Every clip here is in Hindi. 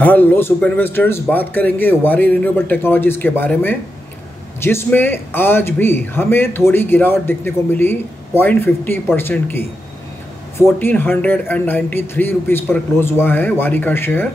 हेलो सुपर इन्वेस्टर्स बात करेंगे वारी रिन्यूएबल टेक्नोलॉजीज़ के बारे में, जिसमें आज भी हमें थोड़ी गिरावट देखने को मिली 0.50 परसेंट की। Fourteen hundred and ninety three rupees पर क्लोज हुआ है वारी का शेयर।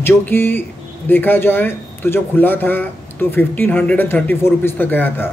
जो कि देखा जाए तो जब खुला था तो fifteen hundred and thirty four rupees तक गया था।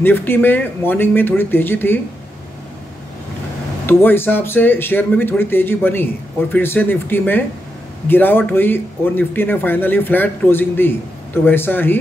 निफ्टी में मॉर्निंग में थोड़ी तेज़ी थी तो वह हिसाब से शेयर में भी थोड़ी तेज़ी बनी और फिर से निफ्टी में गिरावट हुई और निफ्टी ने फाइनली फ्लैट क्लोजिंग दी। तो वैसा ही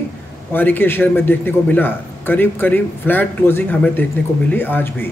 वारी के शेयर में देखने को मिला। करीब करीब फ्लैट क्लोजिंग हमें देखने को मिली आज भी।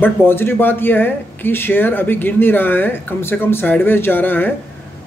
बट पॉजिटिव बात यह है कि शेयर अभी गिर नहीं रहा है। कम से कम साइडवेज जा रहा है।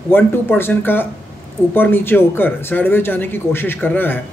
वन टू परसेंट का ऊपर नीचे होकर साइडवेज जाने की कोशिश कर रहा है।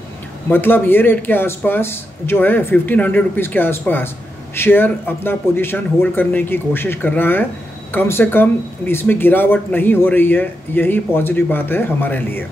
मतलब ये रेट के आसपास जो है फिफ्टीन हंड्रेड रुपीज़ के आसपास शेयर अपना पोजीशन होल्ड करने की कोशिश कर रहा है। कम से कम इसमें गिरावट नहीं हो रही है, यही पॉजिटिव बात है हमारे लिए।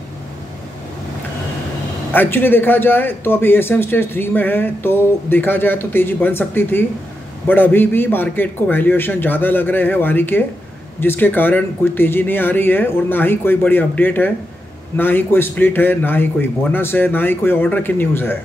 एक्चुअली देखा जाए तो अभी एस एम स्टेज थ्री में है तो देखा जाए तो तेज़ी बन सकती थी बट अभी भी मार्केट को वैल्यूएशन ज़्यादा लग रहे हैं वारी के, जिसके कारण कुछ तेज़ी नहीं आ रही है और ना ही कोई बड़ी अपडेट है, ना ही कोई स्प्लिट है, ना ही कोई बोनस है, ना ही कोई ऑर्डर की न्यूज़ है।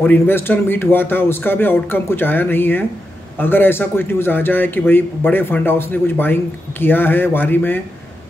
और इन्वेस्टर मीट हुआ था, उसका भी आउटकम कुछ आया नहीं है अगर ऐसा कुछ न्यूज़ आ जाए कि भाई बड़े फंड हाउस ने कुछ बाइंग किया है वारी में,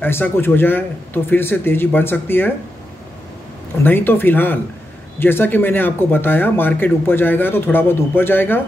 ऐसा कुछ हो जाए तो फिर से तेज़ी बन सकती है। नहीं तो फ़िलहाल, जैसा कि मैंने आपको बताया मार्केट ऊपर जाएगा तो थोड़ा बहुत ऊपर जाएगा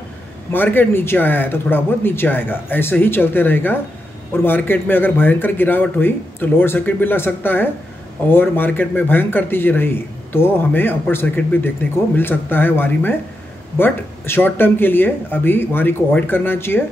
मार्केट नीचे आया है तो थोड़ा बहुत नीचे आएगा, ऐसे ही चलते रहेगा। और मार्केट में अगर भयंकर गिरावट हुई तो लोअर सर्किट भी लग सकता है, और मार्केट में भयंकर तेज़ी रही तो हमें अपर सर्किट भी देखने को मिल सकता है वारी में। बट शॉर्ट टर्म के लिए अभी वारी को अवॉइड करना चाहिए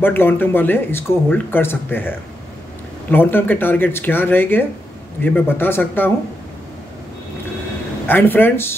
बट लॉन्ग टर्म वाले इसको होल्ड कर सकते हैं। लॉन्ग टर्म के टारगेट्स क्या रहेंगे, ये मैं बता सकता हूँ। एंड फ्रेंड्स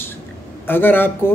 अगर आपको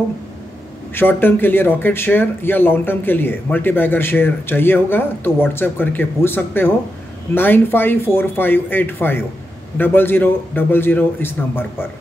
शॉर्ट टर्म के लिए रॉकेट शेयर या लॉन्ग टर्म के लिए मल्टी बैगर शेयर चाहिए होगा तो व्हाट्सएप करके पूछ सकते हो। Nine five four five eight five double zero double zero इस नंबर पर।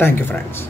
Thank you friends